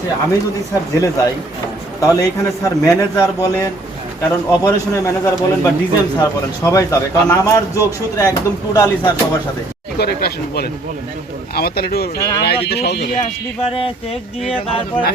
হচ্ছে আমি যদি স্যার জেলে যাই তাহলে এখানে স্যার ম্যানেজার বলেন কারণ অপারেশনের ম্যানেজার বলেন বা ডিজিএম স্যার বলেন সবাই যাবে। কারণ আমার যোগসূত্রে একদম টোটালি স্যার সবার সাথে। কি করে একটু আসুন বলেন। আমার তাহলে একটু রায় দিতে সহজ হবে। আসলি পারে চেক দিয়ে তারপরে।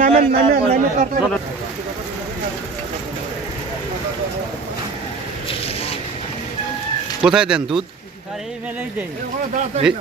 নামেন নামেন নামেন কোথায় দেন দুধ? স্যার এই মেলেই দেই। এ-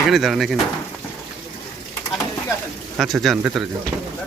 এখানে দাঁড়ান এখানে আচ্ছা যান ভেতরে যান।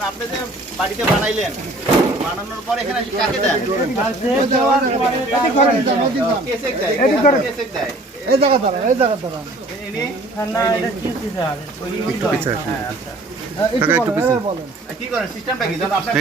আপনি যে বাড়িতে বানাইলেন বানানোর পর এখানে কাকে দেন আর চেক দেওয়ার পরে তারপরে কে চেক দেয়। কে চেক দেয় এই জায়গা দাঁড়া এই জায়গা দাঁড়া ইনি স্যার না এটা কি স্যার? একটু পিছিয়ে আসুন। একটু কাকা, একটু বলেন, পিছনে। এই বলেন। কি করেন? সিস্টেমটা কি? যখন আপনি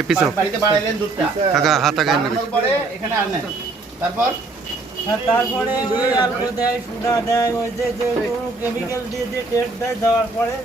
বাড়িতে বানাইলেন দুধটা। কাকা হাত আগে পরে এখানে আনলেন তারপর? স্যার তারপরে ওই অল্প দেয় সুডা দেয় ওই যে যে কেমিক্যাল দিয়ে দিয়ে টেস্ট দেয় দেওয়ার পরে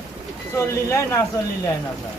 চল্লি না চল্লি লাই না স্যার।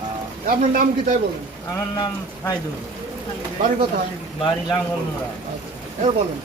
আপনার নাম কি তাই বলেন? আমার নাম সাইদুল বাড়ি কথা বাড়ি লাঙ্গল মোড়া এর বলেন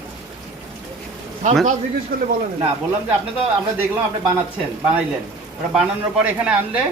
জিজ্ঞেস করলে বলেন। না বললাম যে আপনি তো আমরা দেখলাম আপনি বানাচ্ছেন বানাইলেন। ওটা বানানোর পরে এখানে আনলে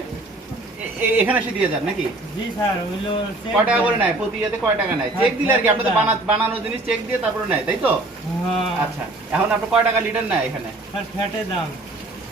এখানে এসে দিয়ে যান নাকি? জি স্যার হইল কয় টাকা করে নেয়? প্রতি ইয়েতে কয় টাকা নেয়? চেক দিলে আর কি আপনি তো বানা- বানানোর জিনিস চেক দিয়ে তারপরে নেয় তাই তো? হ্যাঁ। আচ্ছা এখন আপনি কয় টাকা লিটার নেয় এখানে? স্যার ফ্যাটে দাম।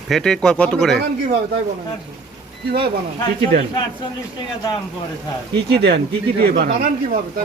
ফেটে কত করে? বানান কীভাবে? তাই বলেন কীভাবে বানান? কি কি দেন? আটচল্লিশ টাকা দাম পড়ে স্যার। কি কি দেন? কি কি দিয়ে বানান? বানান কীভাবে? তাই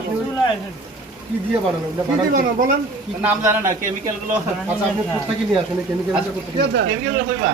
কি দিয়ে বানান? কি দিয়ে বলেন। নাম জানে না কেমিক্যালগুলো আচ্ছা আপনি কোথা নিয়ে আসেন কেমিক্যাল কে দেয় কেমিক্যাল কইবা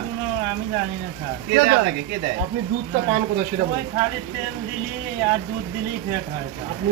আমি জানি না স্যার। কে দেয় আপনাকে? কে দেয়? আপনি দুধটা পান কোথায় সেটা ওই খালি তেল দিলি আর দুধ দিলি ফেট হয় স্যার। আপনি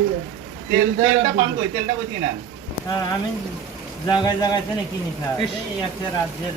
তেল তেলটা পান কই? তেলটা কই থেকে নেন? স্যার আমি জায়গায় জায়গায় থেকে কিনি স্যার। এই একটা রাজ্যের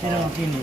সেরকম কিনি।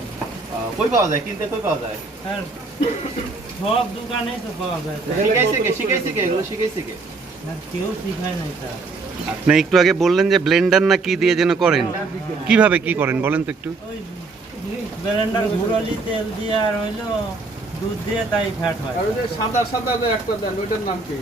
কই পাওয়া যায়? কিনতে কই পাওয়া যায়? স্যার সব দোকানে তো পাওয়া যায় শিখাইছে কে শিখাইছে কে এগুলো শিখাইছে কে স্যার, কেউ শিখায় নাই স্যার। না একটু আগে বললেন যে ব্লেন্ডার না কি দিয়ে যেন করেন? কীভাবে কি করেন? বলেন তো একটু। ব্লেন্ডার ঘুরালি তেল দিয়ে আর হইল দুধ দিয়ে তাই ফ্যাট হয়। সাদা সাদা যে একটা দেন ওইটার নাম কি?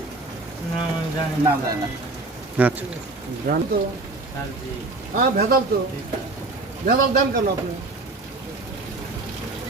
না আমি জানি না। জানে না। আচ্ছা। তো। স্যার জি। হ্যাঁ ভেজাল তো। ভেজাল দেন কেন আপনি?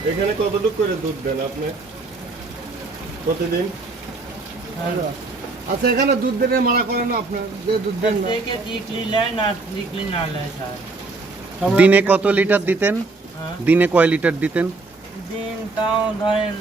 এখানে কতটুকু করে দুধ দেন আপনি? প্রতিদিন? আচ্ছা এখানে দুধ দিলে মানা করেন না আপনার যে দুধ দেন না? দিনে কত লিটার দিতেন? দিনে কয় লিটার দিতেন? দিন তাও ধরেন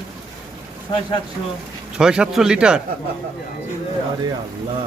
ছয় সাতশো। ছয় সাতশো লিটার?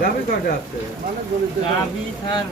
যাবে কয়টা আছে গাভি স্যার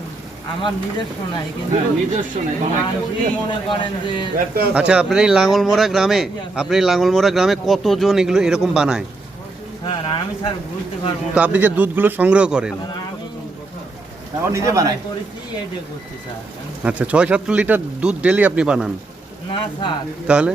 আমার নিজস্ব নাই কিন্তু নিজস্ব নাই। মনে করেন যে আচ্ছা আপনার এই লাঙ্গলমোড়া গ্রামে আপনার এই লাঙ্গলমোড়া গ্রামে কতজন এগুলো এরকম বানায়? স্যার আমি স্যার বুঝতে পারব তো আপনি যে দুধগুলো সংগ্রহ করেন। নিজে স্যার। আচ্ছা ছয় সাতশো লিটার দুধ ডেলি আপনি বানান? না স্যার। তাহলে?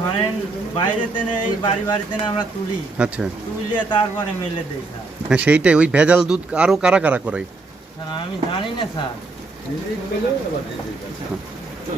ধরেন বাইরে তেনে এই বাড়ি বাড়ি তেনে আমরা তুলি। আচ্ছা। তুলে তারপরে মেলে দেই স্যার। হ্যাঁ সেইটাই ওই ভেজাল দুধ আরও কারা কারা স্যার আমি জানি না স্যার।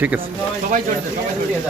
ঠিক আছে। সবাই জড়িত সবাই জড়িয়ে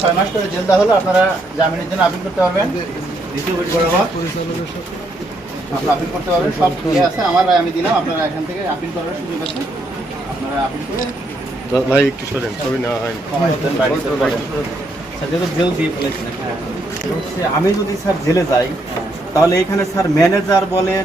ছয় মাস করে জেল দেওয়া হলো আপনারা জামিনের জন্য আপিল করতে পারবেন। দ্বিতীয় আপনারা আপিল করতে পারবেন। সব ইয়ে আছে আমার রায় আমি দিলাম আপনারা এখান থেকে আপিল করার সুযোগ আছে। আপনারা আপিল করে ভাই একটু সরেন জেল দিয়ে ফেলেছি আমি যদি স্যার জেলে যাই তাহলে এখানে স্যার ম্যানেজার বলেন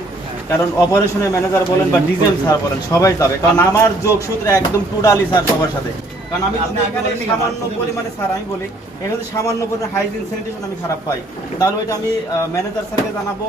কারণ অপারেশনের ম্যানেজার বলেন বা ডিজিএম স্যার বলেন সবাই যাবে। কারণ আমার যোগসূত্রে একদম টোটালি স্যার সবার সাথে। কারণ আমি যদি এখানে সামান্য পরিমাণে স্যার আমি বলি এখানে যদি সামান্য পরিমাণে হাইজিন স্যানিটেশন আমি খারাপ পাই। তাহলে ওইটা আমি ম্যানেজার স্যারকে জানাব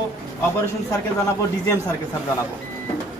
অপারেশন স্যারকে জানাব ডিজিএম স্যারকে স্যার জানাব।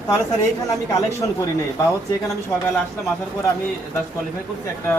তাহলে স্যার এইখানে আমি কালেকশন করি নেই বা হচ্ছে এখানে আমি সকালে আসলাম আসার পর আমি জাস্ট কোয়ালিফাই করছি একটা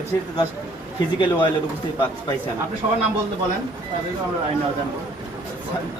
এফসিতে জাস্ট ফিজিক্যালি ওয়াইলের উপস্থিতি পাইছি আমি। আপনি সবার নাম বলতে বলেন। তাহলে আমরা আইন নেওয়া জানব।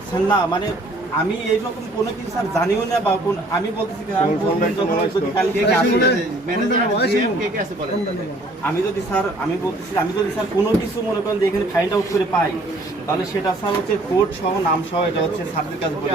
স্যার না মানে আমি এইরকম কোনো কিছু স্যার জানিও না বা কোন আমি বলতেছি আমি যদি কালকে কে কে আছে? ম্যানেজার কে কে আছে বলেন। আমি যদি স্যার আমি বলতেছি আমি যদি স্যার কোনো কিছু মনে করেন যে এখানে ফাইন্ড আউট করে পাই তাহলে সেটা স্যার হচ্ছে কোড সহ নাম সহ এটা হচ্ছে স্যারদের কাছে বলে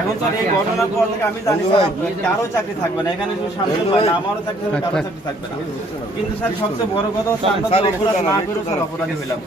এখন স্যার এই ঘটনার পর থেকে আমি জানি স্যার কারও চাকরি থাকবে না এখানে শুধু শান্তন ভাই না আমারও চাকরি হবে কারও চাকরি থাকবে না। কিন্তু স্যার সবচেয়ে বড় কথা হচ্ছে আমরা যদি অপরাধ না করেও স্যার অপরাধী হইলাম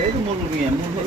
এই তো মূল ইয়ে, মূল হলো এই তো ইনচার্জি এই যে ইনি ইনচার্জ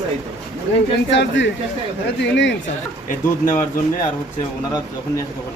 এই দুধ নেওয়ার জন্য আর হচ্ছে ওনারা যখন নিয়ে আসে তখন।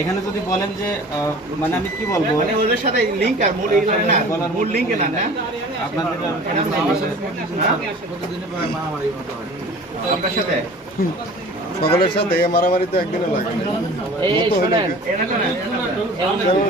এখানে যদি বলেন যে আহ, মানে আমি কি বলব? মানে ওদের সাথে লিঙ্ক আর মূল এইগুলো না মূল লিঙ্কে না না? আপনাদের আপনার সাথে? সকলের সাথে এই মারামারি তো একদিনে লাগে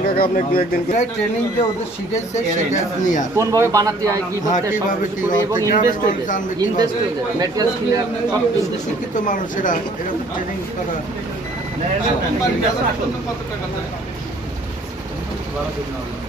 কাকা আপনি দু একদিন ট্রেনিং যে ওদের শিখেছে সেটা নিয়ে আসে কোনভাবে বানাতে হয় কি হ্যাঁ, করতে করে এবং করতে, ইনভেস্ট কিভাবে- ইনভেস্ট ম্যাটেরিয়ালস কিনে সব কিনতে শিক্ষিত মানুষেরা এরকম ট্রেনিং করা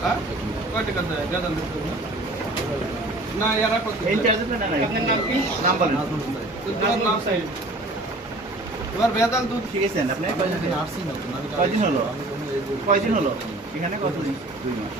হ্যাঁ? হবে? না এরা কত? ইনচার্জ না না আপনার নাম কি নাম বলেন নাম চাই তোমার বেতন দুধ শিখেছেন আপনি কয়দিন হলো? কয়দিন হলো? এখানে কতদিন দুই মাস।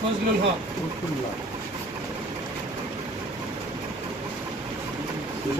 ফজলুল হক।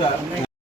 আপনি